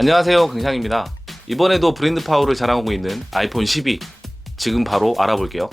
안녕하세요 긍상입니다. 이번에도 브랜드 파워를 자랑하고 있는 아이폰 12 지금 바로 알아볼게요.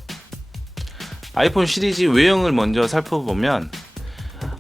아이폰 시리즈 외형을 먼저 살펴보면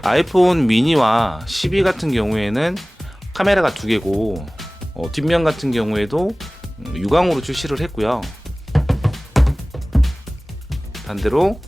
아이폰 미니와 12 같은 경우에는 카메라가 두 개고 어, 뒷면 같은 경우에도 음, 유광으로 출시를 했고요. 반대로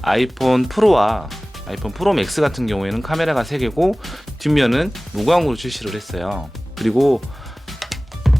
아이폰 프로와 아이폰 프로 맥스 같은 경우에는 카메라가 3개고 뒷면은 무광으로 출시를 했어요. 그리고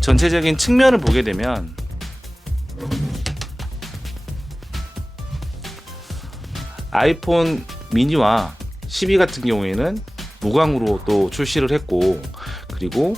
전체적인 측면을 보게 되면 아이폰 미니와 12 같은 경우에는 무광으로 또 출시를 했고 그리고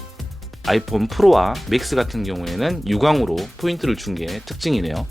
아이폰 프로와 맥스 같은 경우에는 유광으로 포인트를 준 게 특징이네요.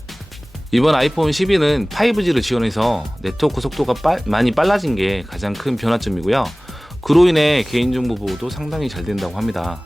이번 아이폰 12는 5G를 지원해서 네트워크 속도가 빠- 많이 빨라진 게 가장 큰 변화점이고요. 그로 인해 개인정보 보호도 상당히 잘 된다고 합니다.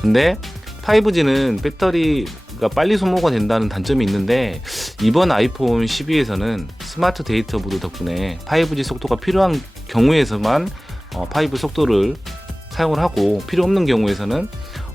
근데 5G는 배터리가 빨리 소모가 된다는 단점이 있는데 이번 아이폰 12에서는 스마트 데이터 보드 덕분에 5G 속도가 필요한 경우에서만 어, 5 속도를 사용을 하고 필요 없는 경우에서는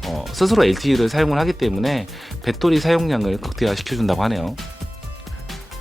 어, 스스로 LTE를 사용을 하기 때문에 배터리 사용량을 극대화 시켜준다고 하네요.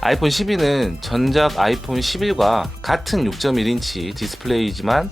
아이폰 12는 전작 아이폰 11과 같은 6.1인치 디스플레이지만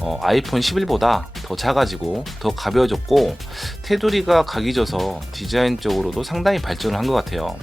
어, 아이폰 11보다 더 작아지고 더 가벼워졌고 테두리가 각이져서 디자인적으로도 상당히 발전을 한 것 같아요.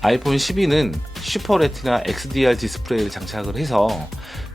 아이폰 12는 슈퍼 레티나 XDR 디스플레이를 장착을 해서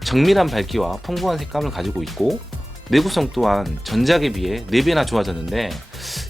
정밀한 밝기와 풍부한 색감을 가지고 있고 내구성 또한 전작에 비해 4배나 좋아졌는데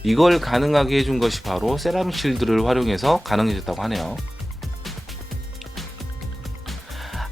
이걸 가능하게 해준 것이 바로 세라믹 실드를 활용해서 가능해졌다고 하네요.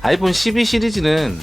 아이폰 12 시리즈는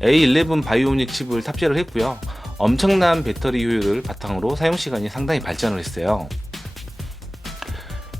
A11 바이오닉 칩을 탑재를 했고요. 엄청난 배터리 효율을 바탕으로 사용 시간이 상당히 발전을 했어요.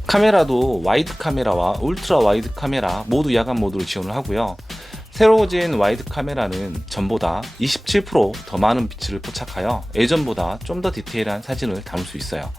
카메라도 와이드 카메라와 울트라 와이드 카메라 모두 야간 모드를 지원을 하고요. 새로워진 와이드 카메라는 전보다 27%더 많은 빛을 포착하여 예전보다 좀 더 디테일한 사진을 담을 수 있어요.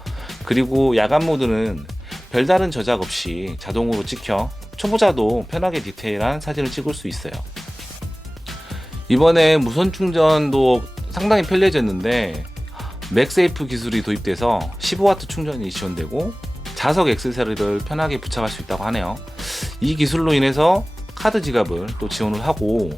그리고 야간 모드는 별다른 저작 없이 자동으로 찍혀 초보자도 편하게 디테일한 사진을 찍을 수 있어요. 이번에 무선 충전도 상당히 편리해졌는데 맥세이프 기술이 도입돼서 15W 충전이 지원되고 자석 액세서리를 편하게 부착할 수 있다고 하네요. 이 기술로 인해서 카드 지갑을 또 지원을 하고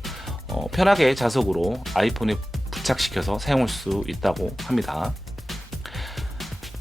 어, 편하게 자석으로 아이폰에 부착시켜서 사용할 수 있다고 합니다.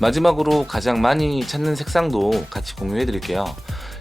마지막으로 가장 많이 찾는 색상도 같이 공유해 드릴게요.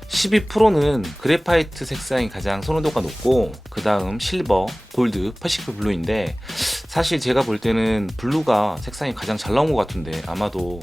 12 프로는 그래파이트 색상이 가장 선호도가 높고 그 다음 실버, 골드, 퍼시픽 블루인데 사실 제가 볼 때는 블루가 색상이 가장 잘 나온 것 같은데 아마도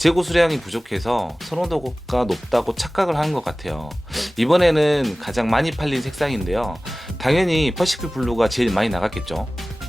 재고 수량이 부족해서 선호도가 높다고 착각을 한 것 같아요. 이번에는 가장 많이 팔린 색상인데요. 당연히 퍼시픽 블루가 제일 많이 나갔겠죠.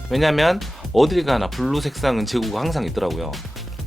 왜냐면 어딜 가나 블루 색상은 재고가 항상 있더라고요.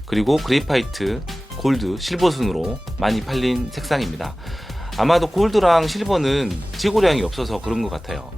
그리고 그레이파이트, 골드, 실버 순으로 많이 팔린 색상입니다. 아마도 골드랑 실버는 재고량이 없어서 그런 것 같아요.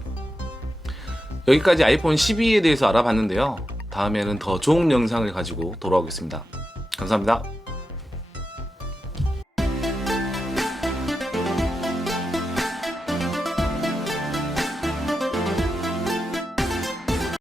여기까지 아이폰 12에 대해서 알아봤는데요. 다음에는 더 좋은 영상을 가지고 돌아오겠습니다. 감사합니다.